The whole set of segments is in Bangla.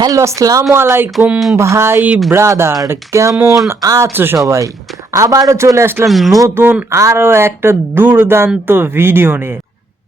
হ্যালো, আসসালামু আলাইকুম ভাই ব্রাদার, কেমন আছো সবাই? আবারও চলে আসলাম নতুন আরও একটা দুর্দান্ত ভিডিও নিয়ে।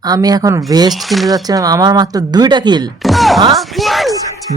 আমি এখন ভেস্ট কিনতে যাচ্ছিলাম, আমার মাত্র দুইটা কিল হ্যাঁ?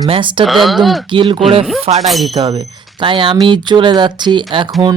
ম্যাচটাতে একদম কিল করে ফাটাই দিতে হবে। তাই আমি চলে যাচ্ছি এখন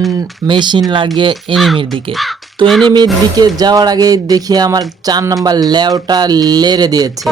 মেশিন লাগিয়ে এনিমির দিকে। তো এনিমির দিকে যাওয়ার আগে দেখি আমার চার নাম্বার লেওটা লেড়ে দিয়েছে।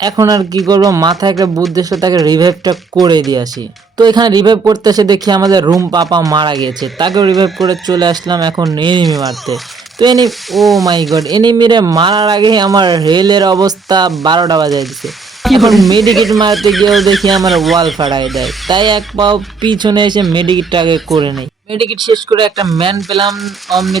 এখন আর কি করব? মাথায় একটা এসে তাকে রিভাইভটা করে দিয়ে আসি। তো এখানে রিভাইভ করতে এসে দেখি আমাদের রুম পাপা মারা গেছে তাকেও রিভাইভ করে চলে আসলাম এখন এনিমি মারতে। তো এনি ও মাই গড এনিমিরে মারার আগে আমার রেলের অবস্থা বারোটা বাজায় দিছে এখন মেডিকেট মারতে গিয়েও দেখি আমার ওয়াল ফাড়াই দেয়। তাই এক পাও পিছনে এসে মেডিকেটটা আগে করে নেই। মেডিকেট শেষ করে একটা ম্যান পেলাম অমনি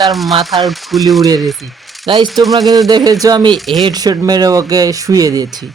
তার মাথার খুলি উড়িয়ে দিয়েছি। গাইস তোমরা কিন্তু দেখেছ আমি হেডশট মেরে ওকে শুয়ে দিয়েছি।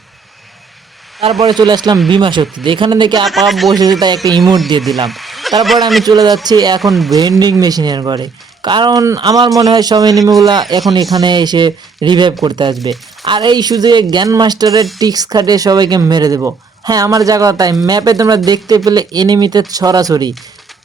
তারপরে চলে আসলাম বিমা শক্তিতে এখানে দেখে আপা বসেছে তাই একটা ইমোট দিয়ে দিলাম। তারপরে আমি চলে যাচ্ছি এখন ভেন্ডিং মেশিনের ঘরে। কারণ আমার মনে হয় সব এনিমিগুলা এখন এখানে এসে রিভাইভ করতে আসবে। আর এই সুযোগে জ্ঞান মাস্টারের টিক্স খাটিয়ে সবাইকে মেরে দেবো। হ্যাঁ আমার জায়গা তাই। ম্যাপে তোমরা দেখতে পেলে এনিমিতে ছড়াছড়ি।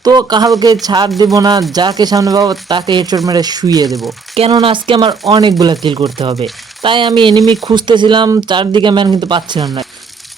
তো কাউকে ছাড় দেবো না, যাকে সামনে পাবো তাকে হেডশট মেরে শুয়ে দেবো। কেননা আজকে আমার অনেকগুলো কিল করতে হবে। তাই আমি এনিমি খুঁজতেছিলাম, চারদিকে ম্যান কিন্তু পাচ্ছিলাম না।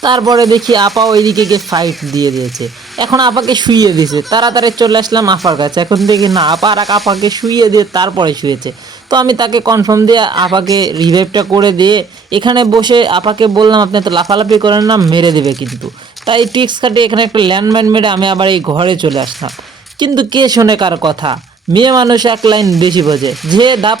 তারপরে দেখি আপা ওইদিকে গিয়ে ফাইট দিয়ে দিয়েছে। এখন আপাকে শুইয়ে দিয়েছে। তাড়াতাড়ি চলে আসলাম আপার কাছে। এখন দেখি না, আপা আর আপাকে শুইয়ে দিয়ে তারপরে শুয়েছে। তো আমি তাকে কনফার্ম দিয়ে আপাকে রিভাইভটা করে দিয়ে এখানে বসে আপাকে বললাম, আপনি তো লাফালাফি করেন না, মেরে দেবে কিন্তু। তাই টিক্স কাটিয়ে এখানে একটা ল্যান্ডমাইন মেরে আমি আবার এই ঘরে চলে আসলাম। কিন্তু কে শোনে কার কথা? মেয়ে মানুষ এক লাইন বেশি বোঝে। যে ধাপ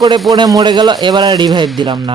করে পড়ে মরে গেল, এবার আর রিভাইভ দিলাম না।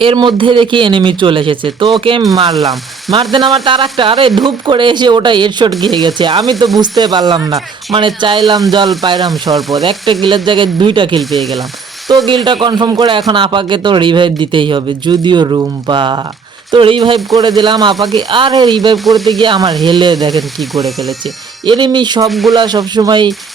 এর মধ্যে দেখি এনিমি চলে এসেছে। তো ওকে মারলাম। মারতে না মারতে আর একটা আরে ধূপ করে এসে ওটা হেডশট গিয়ে গেছে। আমি তো বুঝতে পারলাম না। মানে চাইলাম, জল, পাইলাম সরপত একটা কিলের জায়গায় দুইটা কিল পেয়ে গেলাম। তো গিলটা কনফার্ম করে এখন আপাকে তো রিভাইভ দিতেই হবে। যদিও রুম্পা। তো রিভাইভ করে দিলাম আপাকে। আরে রিভাইভ করতে গিয়ে আমার হেলে দেখেন কি করে ফেলেছে এনিমি সবগুলা সবসময়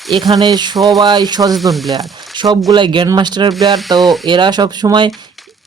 এখানে সবাই সচেতন প্লেয়ার সবগুলাই গ্র্যান্ড মাস্টারের প্লেয়ার তো এরা সব সময়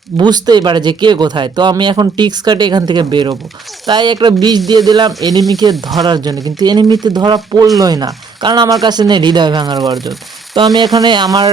বুঝতেই পারে যে কে কোথায়। তো আমি এখন টিক্স কাটে এখান থেকে বেরোবো। তাই একটা বিষ দিয়ে দিলাম এনিমিকে ধরার জন্য। কিন্তু এনিমিতে ধরা পড়লোই না, কারণ আমার কাছে নেই হৃদয় ভাঙার গর্জন। তো আমি এখানে আমার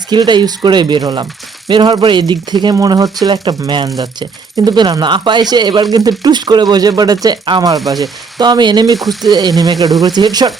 স্কিলটা ইউজ করে বের হলাম। বের হওয়ার পরে এদিক থেকে মনে হচ্ছিল একটা ম্যান যাচ্ছে। কিন্তু পেলাম না। আপা এসে এবার কিন্তু টুস করে বসে পড়েছে আমার পাশে। তো আমি এনিমি খুঁজতে এনিমিকে ঢুকেছি। হেডশট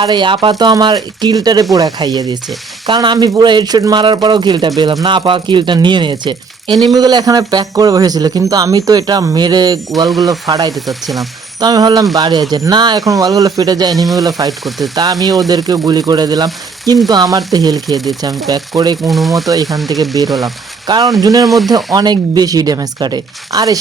আর এই আপা তো আমার কিলটারে পোড়া খাইয়ে দিয়েছে। কারণ আমি পুরো হেডশট মারার পরেও কিলটা পেলাম। না, আপা কিলটা নিয়ে নিয়েছে। এনিমিগুলো এখানে প্যাক করে বসেছিল, কিন্তু আমি তো এটা মেরে ওয়ালগুলো ফাটাইতে চাচ্ছিলাম। তো আমি ভাবলাম, বাড়ি আছে। না, এখন ওয়ালগুলো ফেটে যায় এনিমিগুলো ফাইট করতে। তা আমি ওদেরকে গুলি করে দিলাম, কিন্তু আমার তো হেল খেয়ে দিয়েছে। আমি প্যাক করে কোনো মতো এখান থেকে বের হলাম। কারণ জুনের মধ্যে অনেক বেশি ড্যামেজ কাটে। আর এই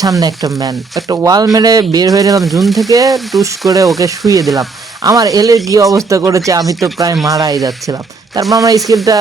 সামনে একটা ম্যান একটা ওয়াল মেরে বের হয়ে গেলাম জুন থেকে, টুস করে ওকে শুয়ে দিলাম। আমার এলের কি অবস্থা করেছে, আমি তো প্রায় মারাই যাচ্ছিলাম। তারপর আমরা স্কিলটা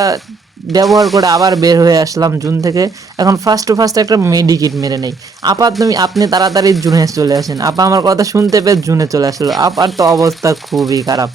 ব্যবহার করে আবার বের হয়ে আসলাম জুন থেকে। এখন ফার্স্ট টু ফার্স্ট একটা মেডিকিট মেরে নেই। আপা, তুমি, আপনি তাড়াতাড়ি জুনে চলে আসেন। আপা আমার কথা শুনতে পেয়ে জুনে চলে আসলো। আপার তো অবস্থা খুবই খারাপ।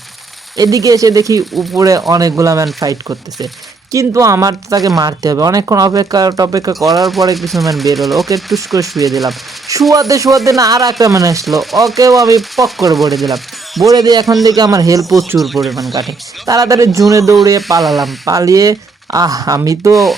এদিকে এসে দেখি উপরে অনেকগুলো ম্যান ফাইট করতেছে। কিন্তু আমার তো তাকে মারতে হবে। অনেকক্ষণ অপেক্ষা অপেক্ষা করার পরে কিছু ম্যান বের হলো। ওকে টুস করে শুয়ে দিলাম। শুয়াতে শুয়াতে না আর একটা ম্যান আসলো। ওকেও আমি পক করে ভরে দিলাম। বলে দিয়ে এখন থেকে আমার হেল্প প্রচুর পরিমাণ কাটে। তাড়াতাড়ি জুনে দৌড়ে পালালাম। পালিয়ে, আহ, আমি তো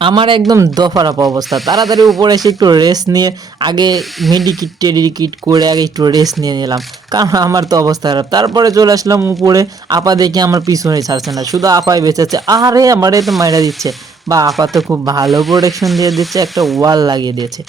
আমার একদম দফারাপ অবস্থা। তাড়াতাড়ি উপরে এসে একটু রেস্ট নিয়ে, আগে মেডিকিট টেডিকিট করে আগে একটু রেস্ট নিয়ে নিলাম। কারণ আমার তো অবস্থা খারাপ। তারপরে চলে আসলাম উপরে। আপা দেখে আমার পিছনে ছাড়ছে না। শুধু আপাই বেঁচেছে। আরে আমার তো মাইরা দিচ্ছে। বা আপা তো খুব ভালো প্রোটেকশন দিয়ে দিচ্ছে, একটা ওয়াল লাগিয়ে দিয়েছে।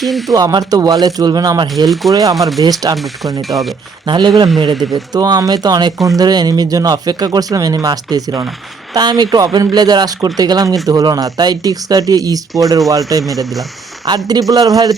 কিন্তু আমার তো ওয়ালে চলবে না। আমার হেল্প করে আমার বেস্ট আপডেট করে নিতে হবে। নাহলে এগুলো মেরে দেবে। তো আমি তো অনেকক্ষণ ধরে এনিমির জন্য অপেক্ষা করছিলাম। এনিমি আসতেছিল না। তাই আমি একটু ওপেন প্লেতে রাশ করতে গেলাম, কিন্তু হলো না। তাই টিক্স কাটিয়ে স্পোর্টের ওয়ালটাই মেরে দিলাম। আর ত্রিপুলার ভাইয়ের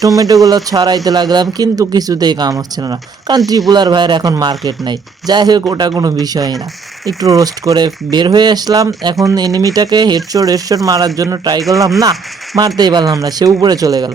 টমেটোগুলো ছড়াইতে লাগলাম, কিন্তু কিছুতেই কাম হচ্ছিল না। কারণ ত্রিপুলার ভাইয়ের এখন মার্কেট নাই। যাই হোক, ওটা কোনো বিষয়ই না। একটু রোস্ট করে বের হয়ে আসলাম। এখন এনিমিটাকে হেডশট হেডশট মারার জন্য ট্রাই করলাম। না, মারতেই পারলাম না, সে উপরে চলে গেল।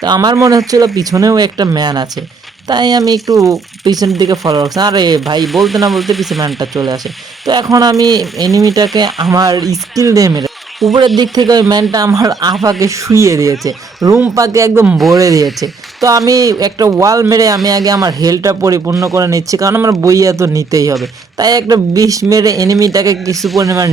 তো আমার মনে হচ্ছিল পিছনেও একটা ম্যান আছে। তাই আমি একটু পিছনের দিকে ফলো রাখছি আরে ভাই, বলতে না বলতে পিছনে ম্যানটা চলে আসে। তো এখন আমি এনিমিটাকে আমার স্কিল দিয়ে মেরে, উপরের দিক থেকে ওই ম্যানটা আমার আপাকে শুইয়ে দিয়েছে রুম পাকে একদম ভরে দিয়েছে। তো আমি একটা ওয়াল মেরে আমি আগে আমার হেলটা পরিপূর্ণ করে নিচ্ছি, কারণ আমার বইয়া তো নিতেই হবে। তাই একটা বিষ মেরে এনিমিটাকে কিছু পরিমাণ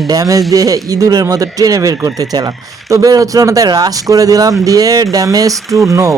ড্যামেজ দিয়ে ইঁদুরের মতো ট্রেনে বের করতে চাইলাম। তো বের হচ্ছিল না, তাই রাশ করে দিলাম, দিয়ে ড্যামেজ টু নো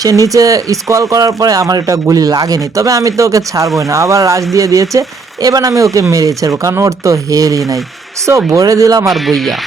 সে নিচে স্কল করার পরে আমার এটা গুলি লাগেনি, তবে আমি তো ওকে ছাড়বোই না, আবার রাশ দিয়ে দিয়েছে, এবার আমি ওকে মেরে ছাড়বো, কারণ ওর তো হেলই নাই। সো বলে দিলাম আর বইয়া।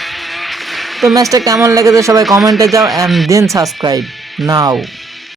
তো ম্যাচটা কেমন লেগেছে সবাই কমেন্টে যাও অ্যান্ড দেন সাবস্ক্রাইব নাও